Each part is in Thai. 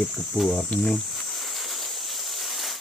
ก็บกระปูออกนิดนึง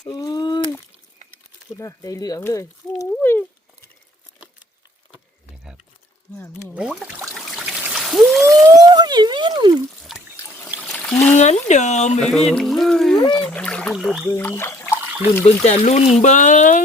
อุ้ยคุณน่ะได้เหลืองเลยอุ้ยนะครับงามแห่งเลยอุ้ยวินเหมือนเดิมไอ้วินรุ่นรุ่นเบิงรุ่นเบิงจ้ะรุ่นเบิง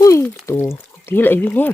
อุ้ยตัวทีละไอ้วินเนี่ย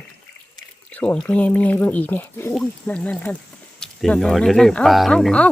สวยเป็นไงเป็นไงเบิ่งอีกเนี่ยอุ้ยนั่นนั่นนั่นตีนอนจะได้ปลาเอ้านิดนึงเอ้า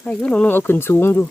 ใช่ยู่น้องเอาขึ้นสูงอยู่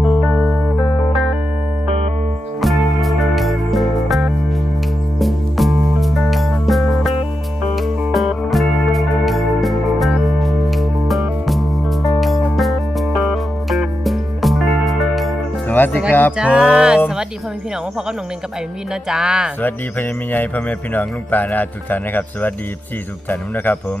วัสดีครับผจ้ามสวัสดีพ่อแม่พี่น้องมาพบกับหนองหนึ่งกับไอ้วินนะจ้าสวัสดีพ่อแม่พี่ใหญ่พ่อแม่พี่น้องลุงป่านาทุกท่านนะครับ สวัสดีพี่ทุกท่านนะครับ ผม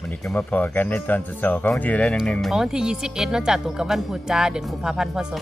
วันนี้ก็มาพอกันในตอนสดๆของที่ได้หนึ่งหนึ่งของวันที่ 21เนาะจ้าตรงกับวันพุธจ้าเดือนกุมภาพันธ์พศ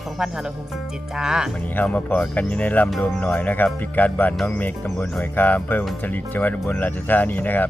2567จ้าวันนี้เฮามาพอกันอยู่ในลำโดมหน่อยนะครับพิกัดบ้านน้องเมฆตำบลหอยคามอำเภออุตริตจังหวัดอุบลราชธานีนะครับ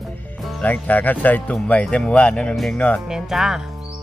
หลังจากเขาใส่ตุ่มไว้แต่เมื่อวานนั่นน้องหนึงเนาะแมนจ้า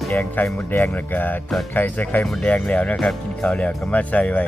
แกงไข่มดแดงแล้วก็ทอดไข่ใส่ไข่มดแดงแล้วนะครับ กินข้าวแล้วก็มาใส่ไว้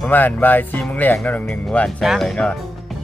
ประมาณบ่าย4โมงแรงเนาะน้องหนึงเมื่อวานใส่ไว้เนาะ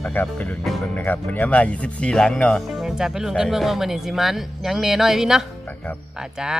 นะครับไปลุ้นกันเบิ่งนะครับวันนี้เอามา 24 หลังเนาะแมนจ้าไปลุ้นกันเบิ่งว่ามื้อนี้สิมันยังแน่น้อยวินเนาะนะครับป่าจ้า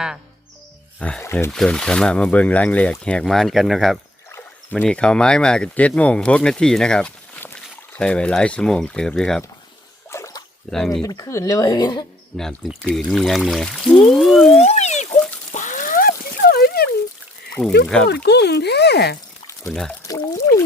อะเริ่มต้นเข้ามามาเบิ่งหลังแรกแหกมานกันนะครับวันนี้เข้าไม้มาก็7โมง6นาทีนะครับ ใส่ไว้หลายชั่วโมงเติบเลยครับหลังนี้เป็นคืนเลยเว้ยวินน้ำตื่นๆนี่ยังเนี่ยอุ้ยกุ้งปลาพี่น้อยวิน กุ้งคือครับโคตรกุ้งแท้คุณนะอุ้ย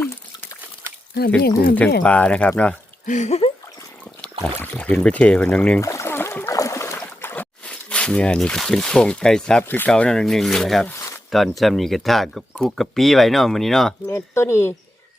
งามถึงแห้งกุ้งงามถึงแห้งปลานะครับเนาะอะจะขึ้นไปเทคนนึงนึงเนี่ยนี่ก็เป็นโครงไก่ซับคือเก่านั่นนึงนี่แหละครับ ตอนจำนี่ก็ทากับคุกกะปีไว้เนาะมื้อนี้เนาะแม่นตัวนี้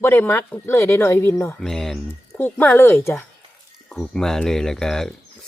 บ่ได้มักเลยได้หน่อยวินเนาะแมนคุกมาเลยจ้ะคุกมาเลยแล้วก็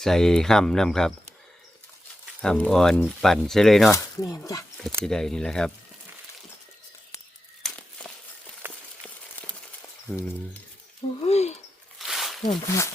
ใส่ห้ำน้ำครับห้ำอ่อนปั่นใช่เลยเนาะแม่นจ้ะก็จะได้นี่แหละครับ อืมเริ่มคัก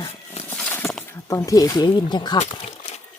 นะตอนเทเสียวินจังคัก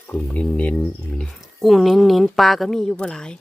กุ้งเน้นๆมื้อนี้กุ้งเน้นเน้นๆปลาก็มีอยู่บ่หลาย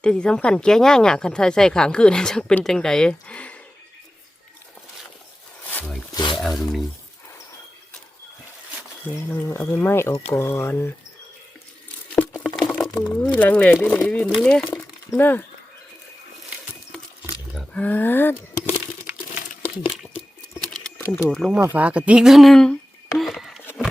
แต่ที่สำคัญแก่ย่างๆคันไทยใส่ขางคืนจักเป็นจังไดหอยแกเอาตรงนี้แม่น้องเอาไปไหม้ออกก่อนอุ้ยหลังแหลกดิไหนวินนี่เนี่ยน่ะ นะครับฮาดกระโดดลงมาฟ้ากระติกตัวหนึง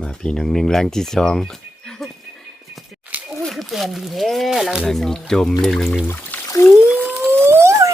มาพี่น้องหนึ่งหลังที่สองอุ้ยคือแปลนดีแท้หลังหลัที่งสอนี้งจมเลยน้องหนึ่งอุ้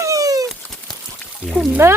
ยหลัคุงณนี้น้า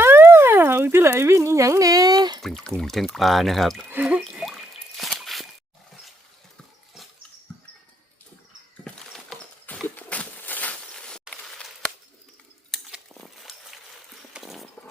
เอาที่ไหนวินอีหยังเนี่ยทั้งกุ้งทั้งปลานะครับ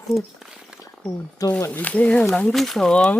โอ้โดนอีกแล้วหลังที่สอง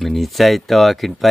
มันนี้ใส่ต่อขึ้นไป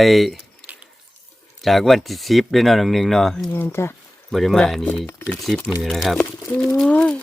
จากวันที่สิบด้วยเนาะน้องหนึ่งเนาะเนี่ยจ้ะบริมานี่เป็นสิบมือแล้วครับโอ้ย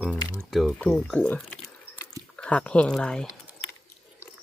อือตัวถูกุ้งกกูขักแห้งหลาย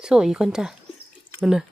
สวยอีกคนจ้ะมันเนอะ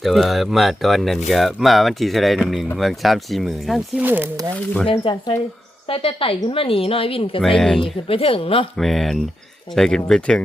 แต่ว่ามาตอนนั้นก็มาวันที่เท่าไรน้องหนึ่งวันสามสี่มือสามนี่สี่หมื่นนี่แหละวินโอ้ยแม่นจ้ะใส่ใส่แต่ไต่ขึ้นมาหนีหน่อยวินก็ใส่แม่นหนีขึ้นไปถึงเนาะแมนใส่ขึ้นไปถึง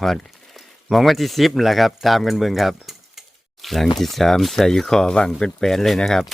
หอดมองวันที่สิบนั่นแหละครับ ตามกันเบิ่งครับ หลังที่สามใส่อยู่คอวังเป็นแปลนเลยนะครับ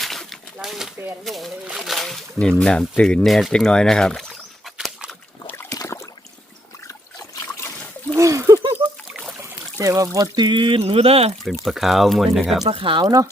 ลังแปลนแห้งเลยวินเรานี่น้ำตื่นแน่จักหน้อยนะครับ แต่ว่าบ่ตื่นบ่นะเป็นปลาขาวมนนะครับปลาขาวเนาะ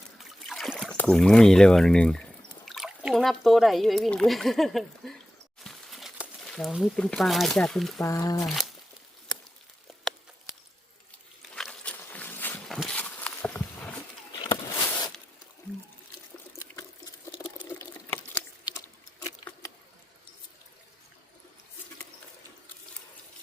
กุ้งมีเลยวันหนึ่งกุ้งนับตัวได้อยู่ไอ้วินอยู่เรานี่เป็นปลาจ้ะเป็นปลา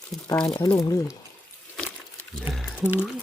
เป็นปลาเนี่ยเอาลงเลย อุ้ย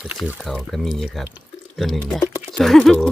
ปลาซิวเขาก็มีครับ ตัวหนึ่งจ้ะสองตัว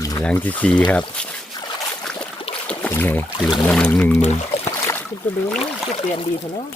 นี่หลังที่สี่ครับ เป็นไงหลุมน้ำหนึ่งมือคุณจะดูนะจะเปลี่ยนดีเถอะเนาะ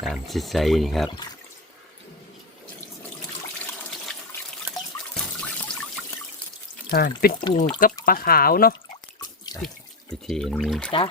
ตามซิไซนี่ครับอ่าเป็นกุ้งกับปลาขาวเนาะพิธีอันนี้จ้ะ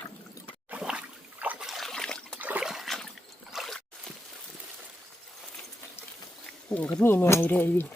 กุ้งก็มีแนวอยู่ด้วยวิน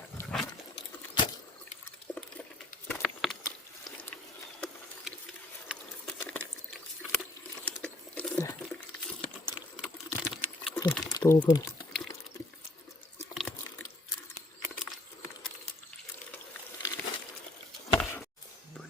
โตเพิ่น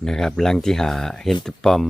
นะครับลังที่หาเห็นแตะปอม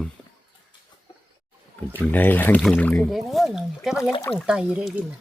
เป็นจังได้ลังอยู่หนึ่งเดี๋ยวนะเราแกว่าเห็นกุ้งไตอยู่ด้วยวินน่ะ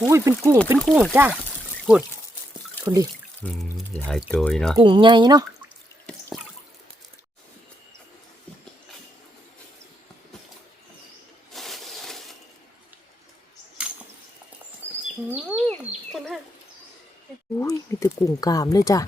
อุ้ยเป็นกุ้งเป็นกุ้งจ้าพูดพูดดิอืมหลายตัวอยู่เนาะกุ้งใหญ่เนาะอุ้ยมีแต่กุ้งกามเลยจ้ะ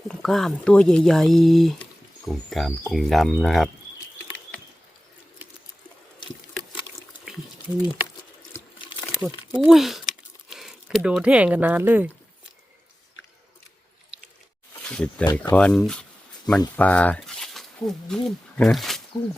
กุ้งกามตัวใหญ่กุ้งกามกุ้งดำนะครับ ๆ พี่ไม่วิ นกดอุ้ยกระโดดแท่งกันนานเลยติดใจคอนมันปลากุ้งวินฮะกุ้ง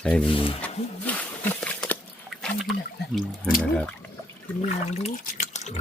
ใช่นี่อืมนะครับเป็นยางดู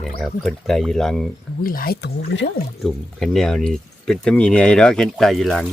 นี่ครับเป็นใจอยู่หลังอุ้ยหลายตัวเลยเด้อตุ่มขันแนวนี่เป็นตะมีเนี่ยแล้วเห็นใจอยู่หลัง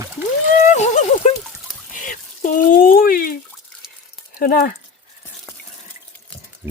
อุ้ยเห็นนะ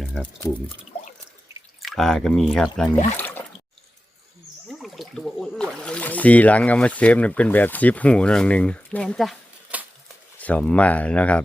นะครับกลุ่มปลาก็มีครับหลังนี้ตัวอ้วนๆเลยสีหลังเอามาเสริมนั่นเป็นแบบซิปหูหนึ่งหนึ่งแม่นจ้ะสมมานะครับ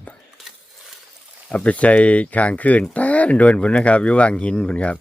เอาไปใส่ข้างคืนแป้นโดนผลนะครับอยู่ว่างหินผลครับ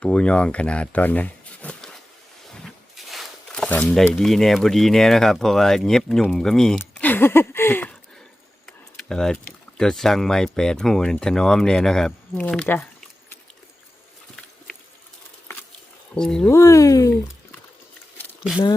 ปูยองขนาดตอนนี้สมได้ดีแน่บดีแน่นะครับ เพราะว่าเย็บหยุ่มก็มีแต่ว่า ตัวสั่งไม้แปดหูนั่นถนอมเนี่ยนะครับแม่นจ้ะโอ้ยคุณนะ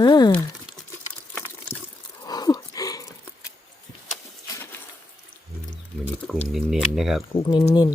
มันนี่กุ้งเน้นๆนะครับกูเน้นนี่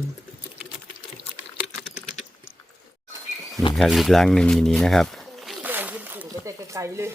ครับอีกลังหนึ่งอยู่นี่นะครับๆแต่ไกลๆเลย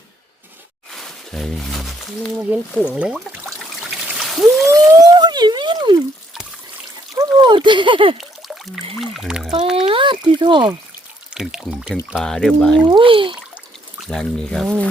ใช่นี่มาเห็นกุ้งแล้วโอ้ย วินโอ้โหเด้นะครับปาดที่โถทั้งกุ้งทั้งปลาเด้อบานโอ้ยลังนี้ครับอืม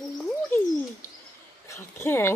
อุ้ยขาแข็ง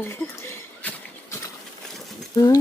เฮ้ย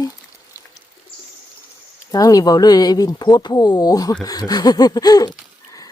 ทางนี้เบาเลยไอ้วินโพดโพ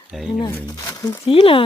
ใช่หนึ่ง มันสีล่ะ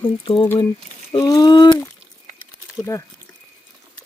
มันโตมันเอ้ยคุณน่ะ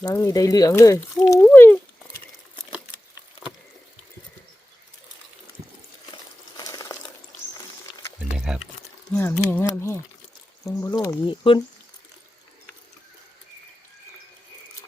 ทางนี้ได้เหลืองเลยอุ้ยนะครับงามแห้งงามแห้งยังบ่โลอีกคุณ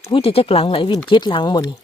อุ้ยเดี๋ยวจักหลังไหละไอ้วินเจ็ดหลังบ่นี่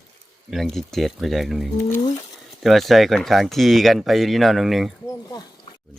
ลังที่เจ็ดมาจากตรงนี้อุ้ยแต่ว่าใส่ค่อนข้างที่กันไปที่นอนตรงหนึงเพื่อนจ้ะ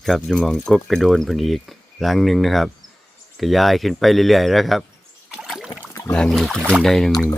ครับอยู่หมองกบกระโดนพอดีอีกลังหนึ่งนะครับกระยายขึ้นไปเรื่อยๆแล้วครับลังนี้เป็นยังได้ตรงหนึ่ง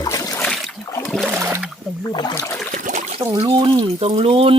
ต้องลุ้นจ้ะต้องลุ้นต้องลุ้น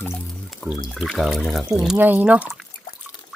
อืมกุ้งคือเก่านะครับกุ้งใหญ่เนาะ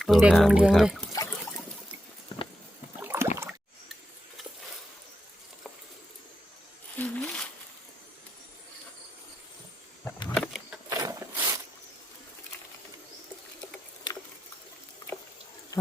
ลงแดงตัวลงามงแดงเลยครับ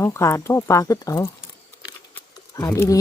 เลยเอาขาดพ่อปลาขึ้นเอาขาดอีดี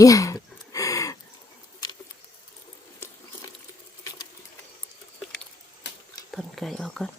ต้นไก่เอากัน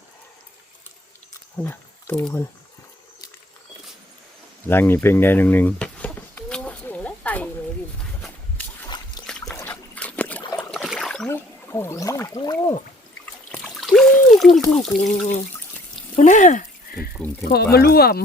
เอานะตูคนลังนี้เป็นได้ตรงหนึ่งกุ้งและไตเลยวินเฮ้ยกุ้งนี่กุ้งกุ้งกุ้งกุ้งกุ้งคุณน่ะเป็นกุ้งเป็นขอปลามาร่วม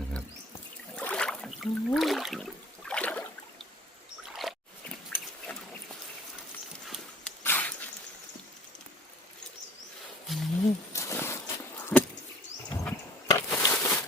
นะครับ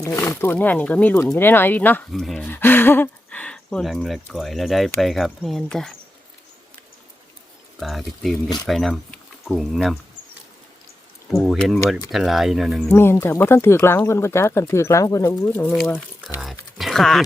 เดี๋ยวอีกตัวเนี่ยนี่ก็มีหลุนอยู่ได้หน่อยพี่เนาะแมนนังละก่อยแล้วได้ไปครับแมนจ้ะปลาติตื่มกันไปนำกุ้งนำ ปูเห็นบ่ทลายเนาะนึงแม่นจ้ะบ่ทันถือกหลังเพิ่นบ่จักกันถือกหลังเพิ่นน่ะอู้หนูนัวขาดขาด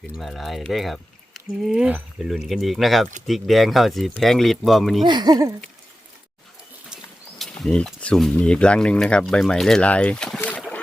ขึ้นมาหลายได้ครับเฮ้ยอะไปลุ้นกันอีกนะครับ ติ๊กแดงเข้าสีแพงลิตรบอมอนี้ นี่สุ่มอีกลังหนึ่งนะครับ ใบใหม่ลาย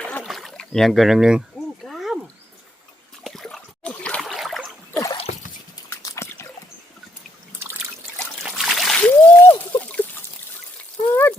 ๆยังเกินลังหนึ่ง กุ้งกล้าม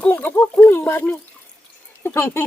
กุ้งกับพวกกุ้งบาดนี่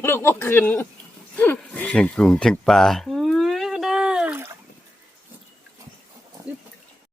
นึกว่าขึ้นเชียงกุ้งเชียงปลาเฮ้ยน่า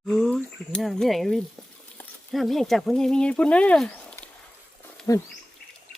เฮ้ยถึงหน้าไม่อยากวินหน้าไม่อยากจับคนใหญ่มีไงพุ่นน่ะ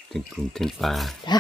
เชียงกุ้งเชียงปลาจ้ะ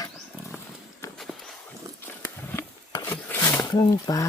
เครื่องปลา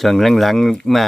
ช่วงหลังๆมา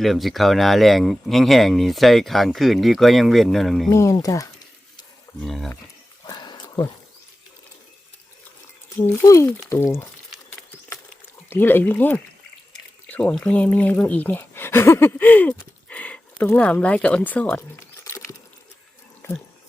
เริ่มสิเข้าหนาแรงแห้งๆนี่ใส่คางคืนดีก็ยังเว้นเนั่นหนึ่งเมนจ้ะนี่นะครับ อุ้ยตัวดีเลยพี่เนี่ยสวยพ่อใหญ่ไม่ใหญ่เบิ่งอีกเนี่ยตัวงามลายกับอันสอน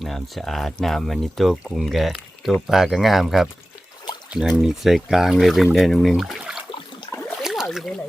น้ำสะอาดน้ำมันนี่ตัวกุ้งแกตัวปลาก็งามครับยังมีใส่กลางเลยเป็นได้หนึ่งเป็นหล่ออยู่ได้ไหน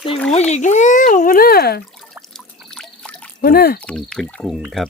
ไอ้หัวอีกแล้ววะน่ะ วะน่ะกุ้งเป็นกุ้งครับ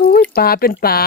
อุ้ยปลาเป็นปลา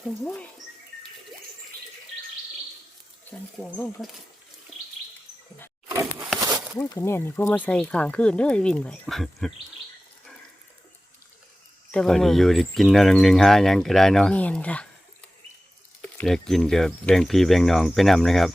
โอ้ยฉันกวงลงก็โอ้ยคะแนนนี่พวกมาใส่ขางคืนเด้อไอ้วินไปแต่พว่าอมืได้ออยู่ได้กินเนาะหนึ่งหาหยังก็ได้เนาะ เมียนจ้ะ แล้วกินเดี๋ยวแบ่งพี่แบ่งน้องไปนำนะครับ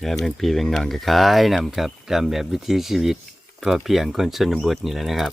แล้วแบ่งพี่แบ่งน้องก็ขายนำครับตามแบบวิถีชีวิตพอเพียงคนชนบทนี่แหละนะครับ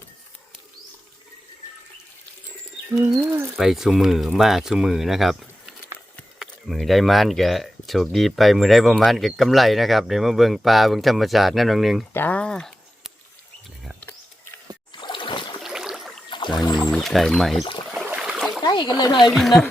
อืมไปสุมือมาสุมือนะครับ มือได้มานก็โชคดีไปมือได้ประมาณก็กำไรนะครับเดี๋ยวมาเบิ่งปลาเบิ่งธรรมชาตินั่นหนึ่งจ้าทางนี้ไก่ใหม่ใกล้ๆกันเลยหน่อยวินนะ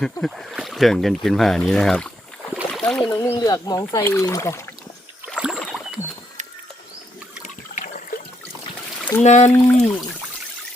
เชิงกันขึ้นมานี้นะครับต้องเห็นน้องนึงเลือกมองใส่เองจ้ะนั่น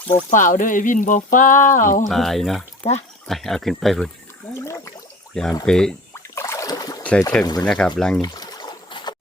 บ่ฝ่าวเด้อไอ้วินบ่ฝ่าวปลายเนาะจ้ะไปเอาขึ้นไปพุ่นยามไปใส่เถิงพุ่นนะครับลังนี้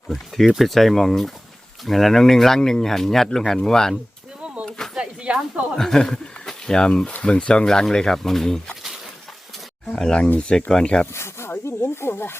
พุ่นถือไปใส่หมองนั่นละน้องหนึ่งลังหนึ่งหันยัดลงหันเมื่อวานคือว่ามองใส่สยามโซนยามเบิ่งซ่องลังเลยครับมองนี้เอาลังนี้ใส่ก่อนครับฝ่าวไอ้วินเห็นกุ้งล่ะ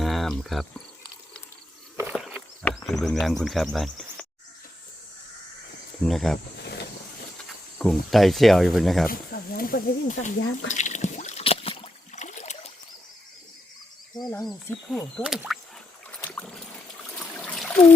งามครับอะไปเบิ่งลังคุณครับบ้าน นี่นะครับกุ้งไตเสี่ยวอยู่พุ่นนะครับสายยามเปิดไอ้วินสายยามค่ะตัวหลังนี่สิบหัวต้นโอ้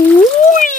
ย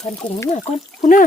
พันกุ้งนี่มาก่อนคุณน่ะ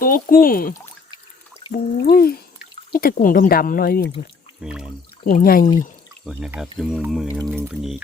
ตัวกุ้งบุ้ยนี่แต่กุ้งดำๆหน่อยวินพุ่นแม่นกุ้งใหญ่โอ้นะครับอยู่มุมมือน้ำหนึ่งเป็นอีก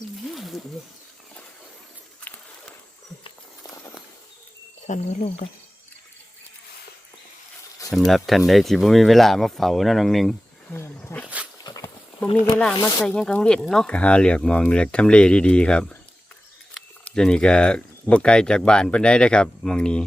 สั่นไว้ลงไปสำหรับท่านใดที่บ่มีเวลามาเฝ้าเนาะน้องหนึ่งผมมีเวลามาใส่ยังกังเวียนเนาะก็หาเลือกมองเลือกทำเลดีๆครับเดี๋ยวนี้ก็บ่ไกลจากบ้านปานใดได้อครับหมองนี้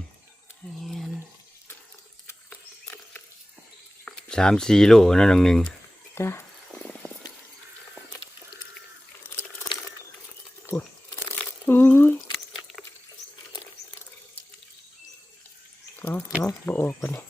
สามสี่โลเนาะน้องหนึ่งจ้ะอุ๊ยอุ้ย เอาเอาบ่ออกกันนี่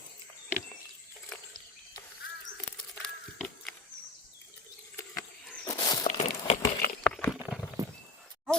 เอา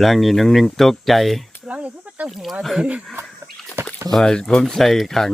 หลังนี้น้องหนึงตกใจหลังนี้คือเป็นตั้งหัวเลยเพราะว่าผมใส่ข้าง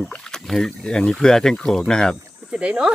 ให้อันนี้เพื่อทั้งโขกนะครับจะได้เนาะ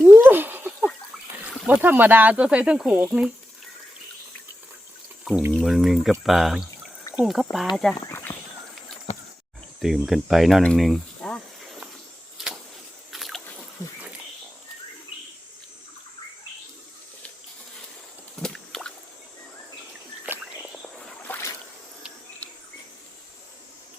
อู้บ่ธรรมดาตัวใส่ทั้งโขกนี่กุ้งมันหนึงกับปลากุ้งกับปลาจ้ะ ตื่มกันไปนอนหนึ่ง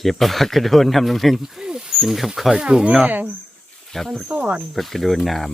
เก็บปลาผักกระโดนทำน้องหนึงกินกับคอยกุ้งเนาะครับมันต้อนผักกระโดนน้ำ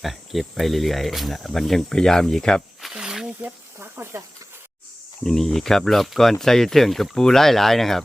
ไปเก็บไปเรื่อยๆนะมันยังพยายามอยู่ครับนี่เจ็บขาก่อนจ้ะอยู่นี่ครับ รอบก่อนใส่เถื่องกับปูหลายๆนะครับ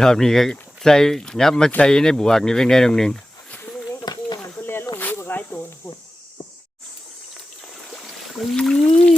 รอบนี้ก็ใส่ยับมาใส่ในบวกนี่เป็นไงน้องหนึงนี่เลี้ยงกับปูหันเพิ่นแล่นลงนี้บักหลายตัวนะคุณอุ้ย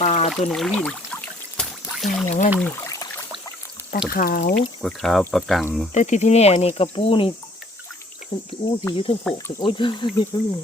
ปลาตัวไหนวินปลา อย่างนั้นนี่ปลาขาวปลาขาวปลากังแต่ที่ที่นี่นี่กระปูนี่อู้ผีอยู่เทั้งโขกโอ้ยนี่ก็มี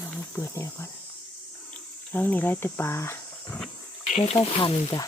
เราเปิดแนวก่อนแล้วนี่ไรแต่ปลาไม่ต้องพันจ้ะ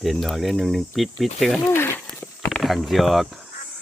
เด่นดอกเล่นน้องหนึงปิดปิดเตือนขังจอก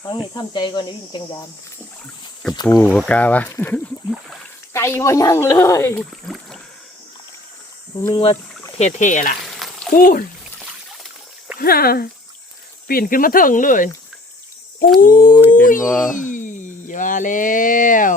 ฟังนี่ทำใจก่อนนี่วิ่งจังยามกระปูปลากาวะไก่มายังเลยนึกว่าเท่ๆล่ะคูณฮ่าปีนขึ้นมาถึงเลยอู้เห็นบ่มาแล้ว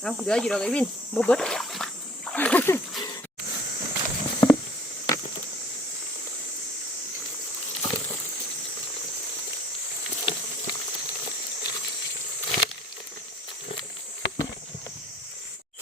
เอาเหลืออยู่ดอกไอ้วินบ่เบิด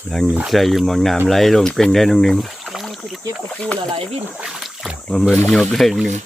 หลังนี้ใส่อยู่หมองน้ำไหลลงเป็นได้น้องหนึงเอาสิได้เก็บกระปูละลายวินมาเหมือนโยบได้น้องหนึง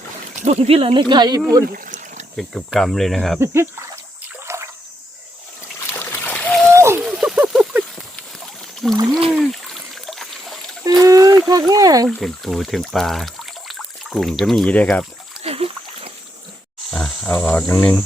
เบิ่งที่ละในไก่ปุ่นเป็นกับกำเลยนะครับเอ้ยคักแห้งเป็นปูถึงปลากุ้งก็มีด้วยครับอะเอาออกน้องหนึง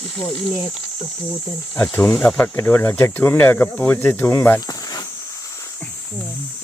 อีพวกอีเนกกระปูจันเอาถุงเอาผักกระโดดออกจากถุงเดียวกับปูใส่ถุงบัด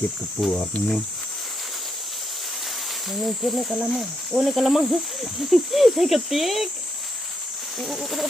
เก็บกระปูออกนิดนึงเก็บในกะละมังโอ้ในกะละมังในกระติกโอ้โอ้โอ้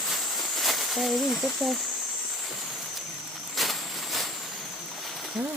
ใส่วิ่งเก็บใส่อ้าว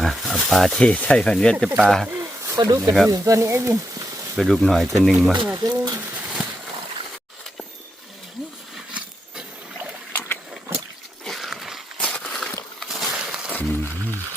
อะเอาปลาเทใส่ผันเลือดจะปลาปลาดุกกระดื่งตัวนี้ไอ้วินปลาดุกหน่อยจะหนึ่งมาหาตัวนึง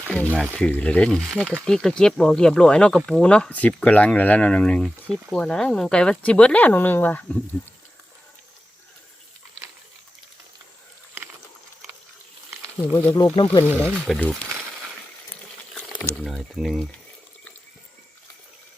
เป็นมาคือเลยเด้นี่ในกระติกก็เก็บบอกเรียบร้อยเนาะกระปูเนาะสิบก็ลังแล้วแล้วน้องหนึ่งสิบกว่าแล้วนะหนึ่งไก่ว่าสิเบิดแล้วหนึ่งหนึ่งว่ะนี่ว่าจากลบน้ำเพิ่นนี่เลยปลาดุกปลาดุกหน่อยตัวหนึ่ง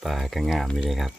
ปลาก็งามเลยครับ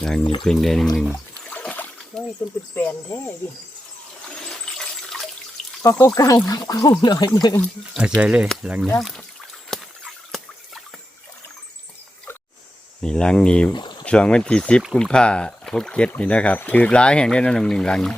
หลังนี้เป็นได้หนึ่งหนึ่งว่าเป็นเป็นแฟนแท้ดิ ปลาโกกังครับกุ้งหน่อยหนึ่งเอาใจเลยหลังนี้จ้ะนี่หลังนี้ช่วงวันที่สิบกุมภาพกเจ็ดนี่นะครับคือร้ายแห่งได้น้องหนึ่งหลังนี้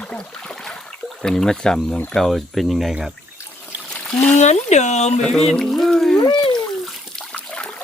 ตอนนี้มาสัมของเก่าเป็นยังไงครับ เหมือนเดิมไม่วิน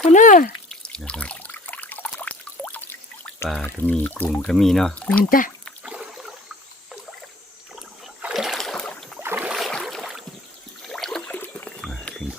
คุณน่ะนะครับปลาก็มีกุ้งก็มีเนาะเห็นจ้ะ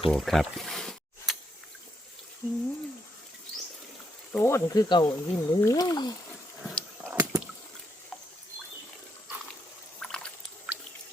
โคกครับโต้นคือเก่าไอ้วินเลย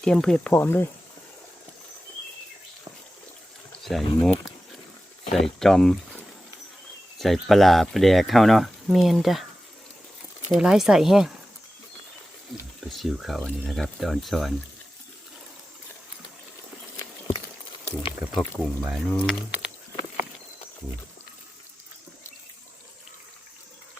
เตรียมเพียบพร้อมเลย ใส่มุก ใส่จอม ใส่ปลาร้าปลาแดกเข้าเนาะเมียนจ้ะใส่ร้ายใส่แห้งไปซิวเขาอันนี้นะครับตอนสอน กุ้งกับพ่อกุ้งบานูกุ้ง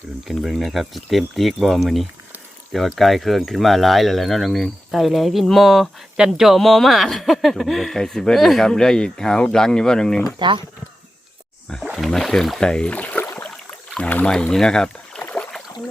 ดุนกันเบิ่งนะครับจะเต็มตีกบอมือนี้ แต่ว่ากายเครื่องขึ้นมาหลายแล้วแหละเนาะน้องหนึงไก่แล้ววินมอ จันจอมอมาตุ่มกับไก่สิเบิดนะครับเหลืออีกหาหุบหลังนี่ว่าน้องหนึงจ้ะอะมาเติมใส่เงาใหม่นี่นะครับ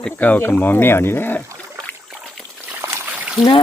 ต่เก้ากับหมอแนวนี่แหละน่า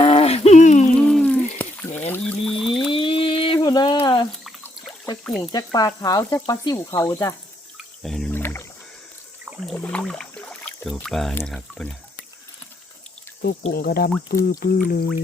แมนอีลี พุ่นน่ะจักกุ้งจักปลาขาวจักปลาซิวเขาจ้ะไอ้น้องหนึงตัวปลานะครับปุ่นน่ะตัวกุ้งก็ดำปื้อปื้อเลย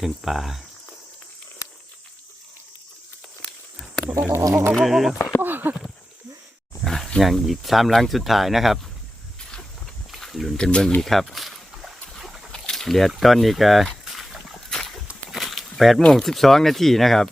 ถึงปลาอย่างอีกสามหลังสุดท้ายนะครับหลุนกันเบิ่งอีกครับเดี๋ยวตอนนี้ก็แปดโมงสิบสองนาทีนะครับ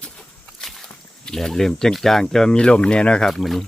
แดดเริ่มจางๆจะมีลมเนี่ยนะครับมือนี้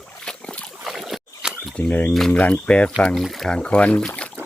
จริงเลยหนึ่งหลังแปรฟังขางค้อน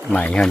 ใหม่ฮัน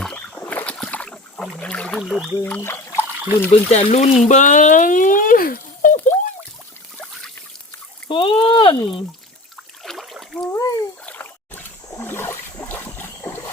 รุ่ เบิ้งรุ่นเบิ้งจ้ะรุ่นเบิ้งพุ่นโอ้ย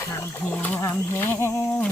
งามแหงงามแหง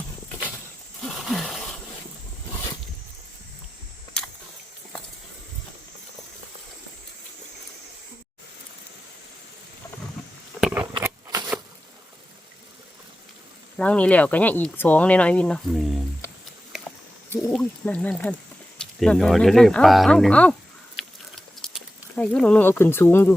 หลังนี้แล้วก็ยังอีกสองแน่น้อยวินเนาะ นอุ้ยนั่นนั่นนั่นเต็นออเดอร์ปลาเอ้หนึ่งเอ้าใครอยู่หนึ่งเอาขึ้นสูงอยู่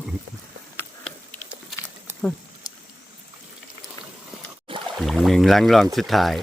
อย่างหนึ่งหลังรองสุดท้าย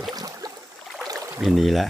อันนี้ละ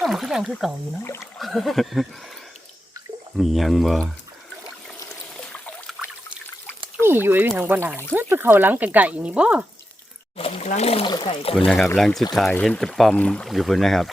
อ้าวที่ยังคือเก่าอยู่เนาะมีหยังบ่นี่อยู่ไอ้ทางบ่หลายมันไปเข้าหลังไก่ๆนี่บ่ หลังนึงไก่คุณนะครับหลังสุดท้ายเห็นแตะปอมอยู่พุ่นนะครับ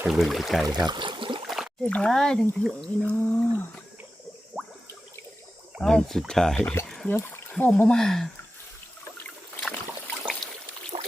ไปเบิ่งไกลๆครับจะได้ถึงถึงนี่เนาะหลังสุดท้ายเดี๋ยวโฟมบ่มา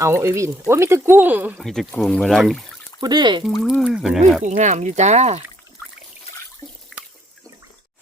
เอาไอ้วินโอ้ยมีแต่กุ้งให้จะกุ้งมาหลังพูดดิพุ่นนะครับกุ้งงามอยู่จ้า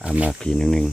เอามาพีหนึงหนึง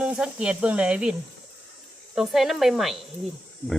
นึงสังเกตเบิ่งเลยไอ้วิน ต้องใส่น้ำใบใหม่วิ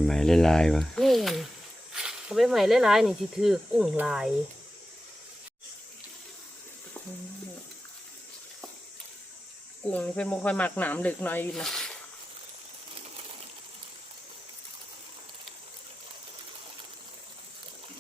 นใหม่ๆลายๆวะนี่เอาไปใหม่หลายๆนี่สิถือกุ้งลายกุ้งนี่เป็นบ่ค่อยมักน้ำลึกหน่อยอยู่นะ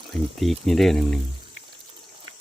เป็นตีกนี่เด้อหนึงหนึง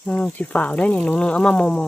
อืมสิฝ่าวได้นี่หนูนึงเอามาโมโม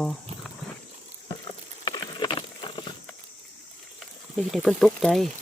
เด็กเด็กเพิ่นตกใจกุ้ง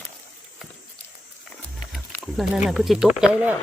นั่นนั่นนั่นเพิ่นสิตกใจแล้ว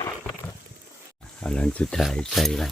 เอาหลังสุดท้ายใส่ไว้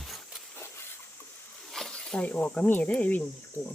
ใส่ออกก็มีได้อวินกุ้ง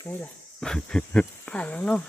ใช่ล่ะผ่านยังเนาะ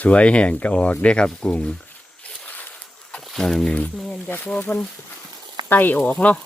สวยแห้งก็ออกได้อครับกุ้งนั่นหนึงเมียนจะเพราะว่าเพิ่นไตออกเนาะ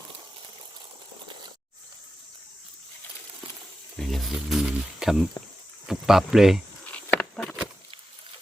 นี่นะมันทำปุบปับเลย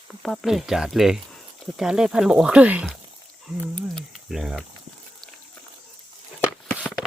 ปุ๊บปั๊บเลยจัดเลย จะจานเลยพันบออกเลยนะครับ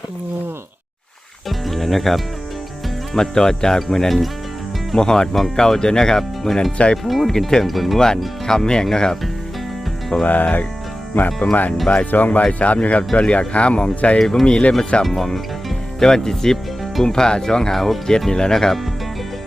อืมนี่แหล้วนะครับ มาต่อจากมือนั้นมหอดหมองเก่าเจานะครับมือนั้นใส่พูดกันเถิงผุนว่านคำแห้งนะครับ เพราะว่ามาประมาณบ่ายสองบ่ายสามนะครับตัวเหลือกหาหมองใส่บ่มีเลยมาสับหมองแต่วันที่สิบกุมภาสองหาหกเจ็ดนี่แหล้วนะครับ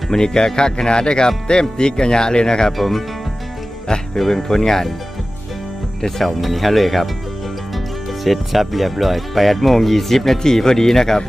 มันนี้ก็คักขนาดได้อครับ เต็มติ๊กกระยะเลยนะครับ ผม ไปไปเบิ่งผลงานแต่เสาร์มื้อนี้ฮะเลยครับ เสร็จสับเรียบร้อย8โมง20นาทีพอดีนะครับ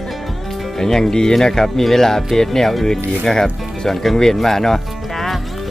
ก็ยังดีนะครับ มีเวลาเฟสแนวอื่นอีกนะครับ ส่วนกลางเว้นมาเนาะจ้า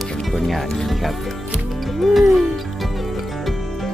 เป็นผลงานนี้ครับ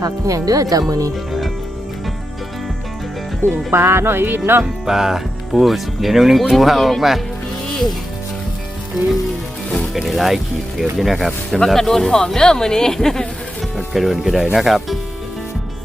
ผักอย่างเด้อจ้ะมื้อนี้ครับกุ้งปลาเนาะไอ้วินเนาะปลาปูเดี๋ยวน้องหนึงปูเฮาออกมาอืม ปูก็ได้หลายขีดเกือบอยู่นะครับสำมันหรับกระโดนปูหอมเด้อมื้อนี้มันกระโดนก็ได้นะครับ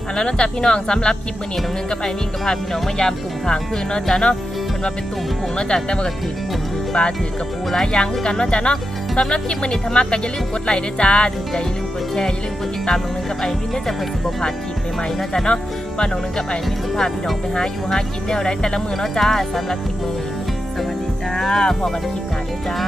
อันแล้วเนาะจ๊ะพี่น้องสำหรับคลิปมื้อนี้น้องนึงกับไอ้มินก็พาพี่น้องมายามตุ่มขางคืนเนาะจ๊ะเนาะเพิ่นว่าเป็นตุ่มกุ้งเนาะจ๊ะแต่ว่าก็ถือกุ้งถือปลาถือกระปูหลายอย่างคือกันเนาะจ๊ะเนาะสำหรับคลิปมื้อนี้ถ้ามักก็อย่าลืมกดไลค์ด้วยจ้าถึงใจอย่าลืมกดแชร์อย่าลืมกดติดตามน้องนึงกับไอ้มินเด้อจ้ะเพื่อสิบ่พลาดคลิปใหม่ๆเนาะจ๊ะเนาะว่าน้องนึงกับไอ้มินสิพาพี่น้องไปหาอยู่หากินแนวใดแต่ละมื้อเนาะจ้าสำหรับคลิปมื้อนี้สวัสดีจ้าพบกันคลิปหน้าเด้อจ้า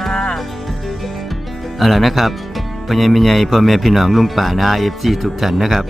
เอาล่ะนะครับพ่อใหญ่แม่ใหญ่พ่อแม่พี่น้องลุงป่านาเอฟซีทุกท่านนะครับ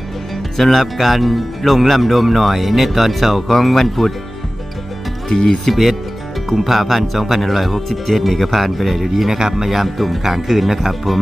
สำหรับการลงล่ำดมหน่อยในตอนเสาร์ของวันพุธที่21กุมภาพันธ์2567นี่ก็ผ่านไปได้ด้วยดีนะครับ มายามตุ่มค้างคืนนะครับ ผม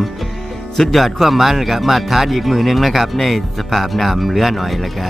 สุดยอดความมันแล้วก็มาทานอีกมือหนึงนะครับ ในสภาพน้ำเหลือหน่อยแล้วก็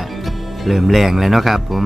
เริ่มแรงแล้วเนาะครับ ผม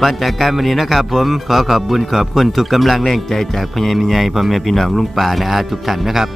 ก่อนจากการวันนี้นะครับ ผมขอขอบบุญขอบคุณทุกกำลังแรงใจจากพ่อใหญ่แม่ใหญ่พ่อแม่พี่น้องลุงป่านาอาทุกท่านนะครับ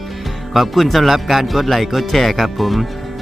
ขอบคุณสำหรับการกดไลค์กดแชร์ครับ ผม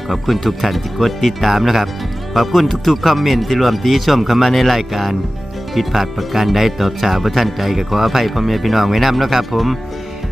ขอบคุณทุกท่านที่กดติดตามนะครับ ขอบคุณทุกๆคอมเมนต์ที่รวมตีชมเข้ามาในรายการผิดพลาดประการใดตอบสาวท่านใจก็ขออภัยพ่อแม่พี่น้องไว้นํนะครับ ผม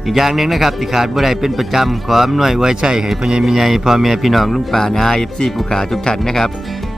อีกอย่างหนึ่งนะครับที่ขาดบ่ได้เป็นประจำขออำนวยไว้ใช่ให้พ่อใหญ่แม่ใหญ่พ่อแม่พี่น้องลุงป่านาเอฟซีผู้ขาทุกท่านนะครับ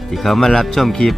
ที่เขามารับชมคลิป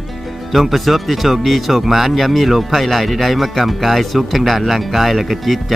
จงประสบแต่โชคดีโชคหมานอย่ามีโรคภัยหลายใดๆมากำกายสุขทางด้านร่างกายและก็จิตใจ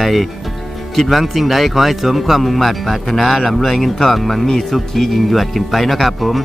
คิดหวังสิ่งใดขอให้สมความมุ่งมั่นปรารถนาร่ำรวยเงินทองมั่งมีสุขียิ่งยวดขึ้นไปนะครับผม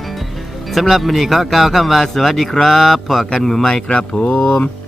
สำหรับวันนี้ขอกล่าวคำว่าสวัสดีครับพอกันมือใหม่ครับผม